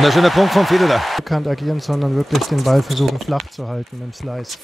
Wunderschöner Punkt vom Federer. Bekannt agieren, sondern wirklich den Ball versuchen flach zu halten dem Slice.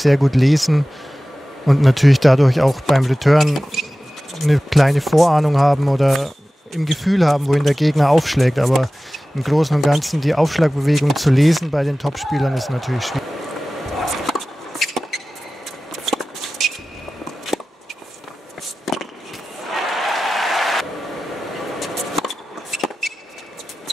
Sehr gut lesen und natürlich dadurch auch beim Return eine kleine Vorahnung haben oder im Gefühl haben, wohin der Gegner aufschlägt. Aber im Großen und Ganzen die Aufschlagbewegung zu lesen bei den Topspielern ist natürlich schwierig.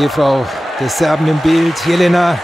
Ehefrau des Serben im Bild, Jelena.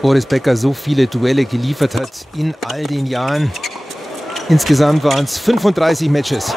Boris Becker so viele Duelle geliefert hat in all den Jahren. Insgesamt waren es 35 Matches.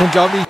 Punjabi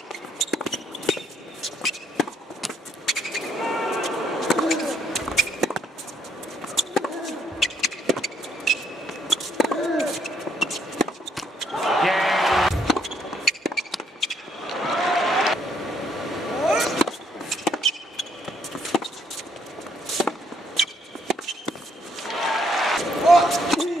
Unglaublich.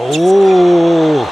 Oh.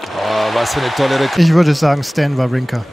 Oh, was für eine tolle Rück. Ich würde sagen, Stan Wawrinka.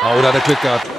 Oh, da hat er Glück gehabt.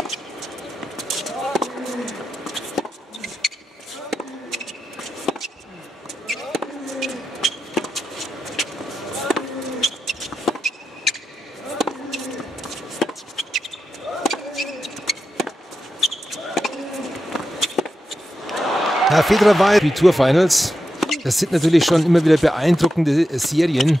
Herr Federer war die Tour Finals. Das sind natürlich schon immer wieder beeindruckende Serien,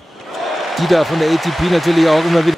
die da von der ATP natürlich auch immer wieder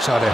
Schade.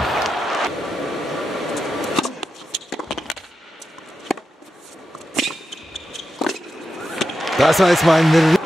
Das war jetzt mal ein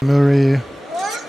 Murray,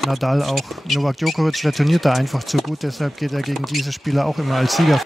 Nadal auch. Novak Djokovic, der turniert da einfach zu gut, deshalb geht er gegen diese Spieler auch immer als Sieger.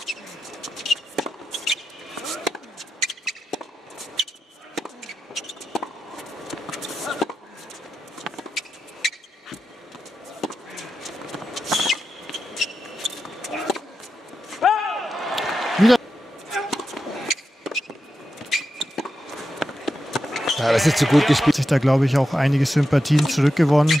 Ja, das ist zu gut gespielt. Sich da, glaube ich, auch einige Sympathien zurückgewonnen.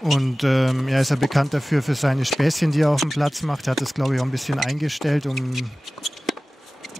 Und ähm, er ist ja bekannt dafür, für seine Späßchen, die er auf dem Platz macht. Er hat das, glaube ich, auch ein bisschen eingestellt, um,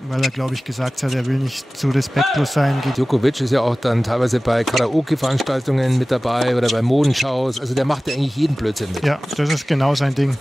weil er, glaube ich, gesagt hat, er will nicht zu respektlos sein. Djokovic ist ja auch dann teilweise bei Karaoke-Veranstaltungen mit dabei oder bei Modenshows. Also der macht ja eigentlich jeden Blödsinn mit. Ja, das ist genau sein Ding.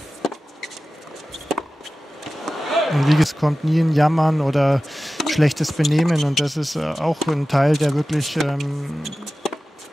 Und wie es kommt nie ein Jammern oder schlechtes Benehmen und das ist äh, auch ein Teil, der wirklich ähm,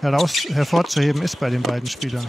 heraus, hervorzuheben ist bei den beiden Spielern.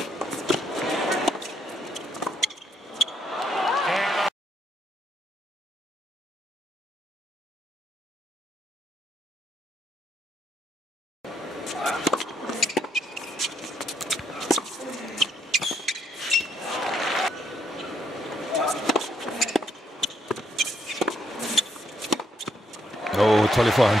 Oh, tolle Vorhand.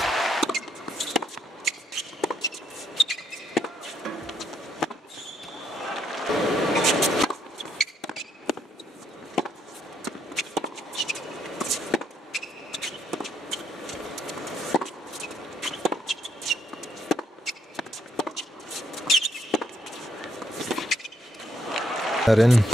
Darin.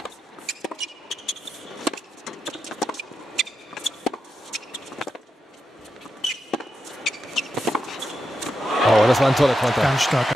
Oh, das war ein toller Konter. Ganz stark.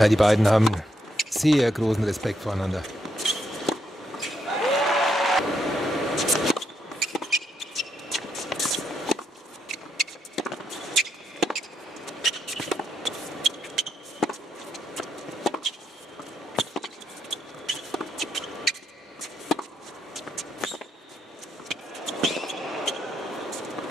Ja, die beiden haben sehr großen Respekt voreinander.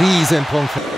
Riesenpunkt.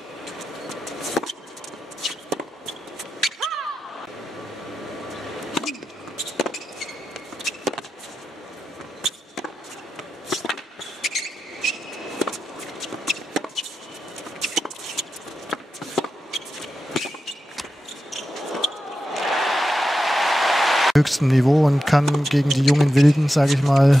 Höchsten Niveau und kann gegen die jungen Wilden, sage ich mal,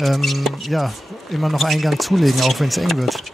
ähm, ja, immer noch Eingang zulegen, auch wenn es eng wird.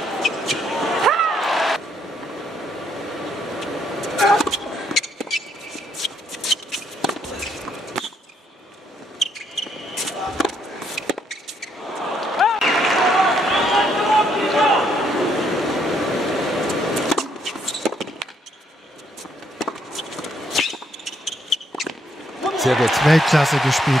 Weltklasse gespielt.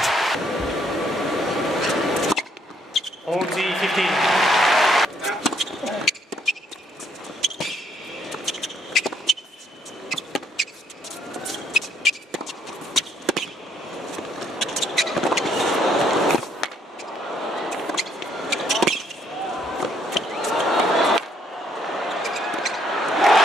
OT 15.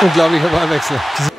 Unglaublicher Ballwechsel.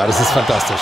Ah, das ist fantastisch.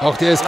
Auch der ist.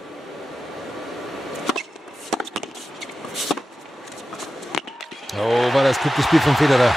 Oh, war das gut gespielt vom Federer.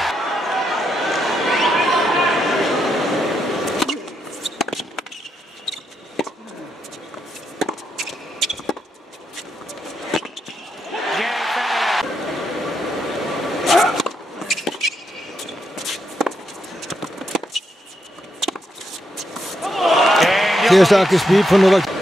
Sehr stark gespielt von Novak.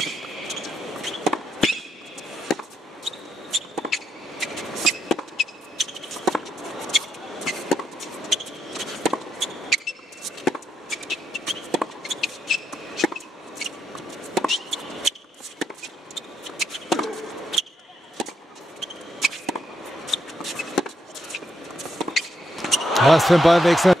Was für ein Ballwechsel.